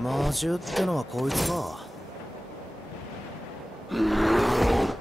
魔獣ってのはこいつか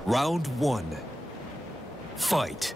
Round one. Fight.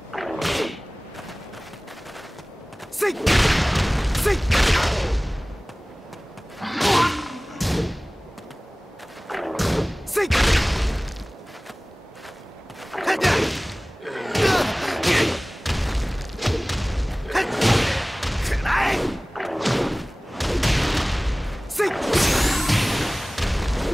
Say! Say! Say!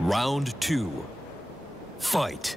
Round two. Fight.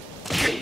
Yeah!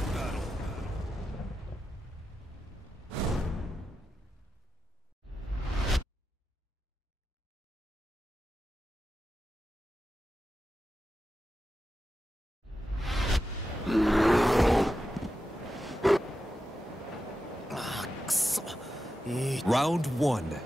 Round one.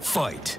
Fight.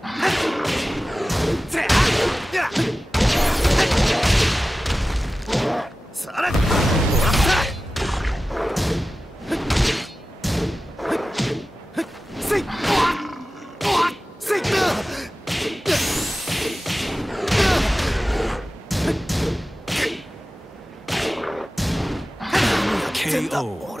KO.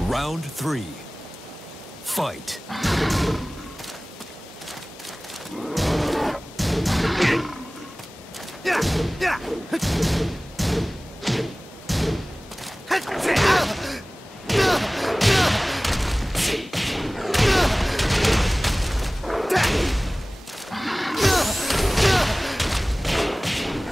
Round three. Fight.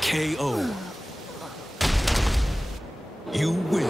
KO you win.